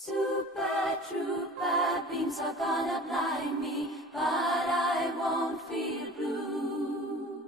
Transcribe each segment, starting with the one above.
Super trooper beams are gonna blind me, but I won't feel blue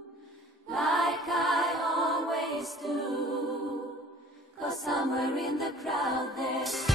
like I always do. Cause somewhere in the crowd there's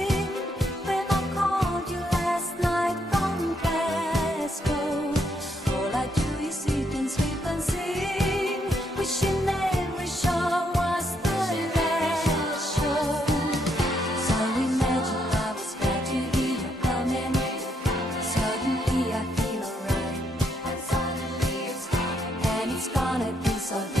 us again.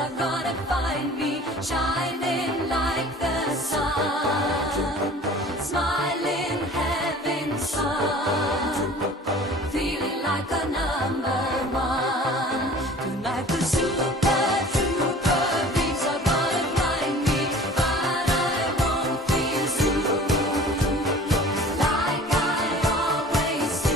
are gonna find me shining.